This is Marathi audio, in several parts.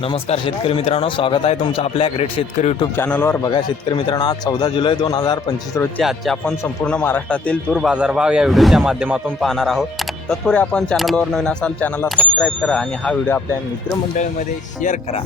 नमस्कार शेतकरी मित्रांनो स्वागत आहे तुमचं आपल्या ग्रेट शेतकरी यूट्यूब चॅनलवर बघा शेतकरी मित्रांनो आज चौदा जुलै दोन हजार पंचवीस रोजची आजची आपण संपूर्ण महाराष्ट्रातील तूर बाजारभाव या व्हिडिओच्या माध्यमातून पाहणार आहोत. तत्पूर्वी आपण चॅनलवर नवीन असाल चॅनलला सबस्क्राईब करा आणि हा व्हिडिओ आपल्या मित्रमंडळीमध्ये शेअर करा.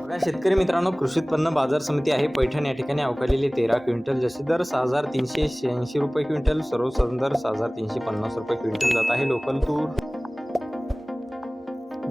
बघा शेतकरी मित्रांनो कृषी उत्पन्न बाजार समिती आहे. पैठण या ठिकाणी अवकालेली तेरा क्विंटल जसे दर सहा हजार तीनशे शहाऐंशी रुपये क्विंटल सर्वसाधारण दर सहा हजार तीनशे पन्नास रुपये क्विंटल जात आहे. लोकल तूर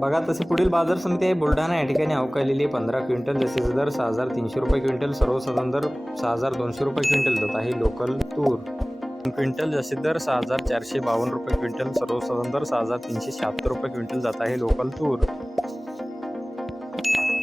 बघा तसे पुढील बाजार समिती आहे. बुलढाणा या ठिकाणी अवकालेली आहे. पंधरा क्विंटल जसेचे दर सहा हजार तीनशे रुपये क्विंटल. सर्वसाधारण दर सहा हजार दोनशे रुपये क्विंटल जात आहे. लोकल तूर क्विंटल जसे दर सहा हजार चारशे बावन्न रुपये क्विंटल. सर्वसाधारण दर सहा हजार तीनशे शहात्तर रुपये क्विंटल जात आहे. लोकल तूर.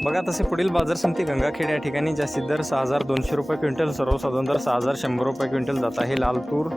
बघा तसे पुढील बाजार समिती गंगाखेड या ठिकाणी जास्तीत दर सहा हजार दोनशे रुपये क्विंटल. सर्वसाधारण दर सहा हजार शंभर रुपये क्विंटल जात आहे. लाल तूर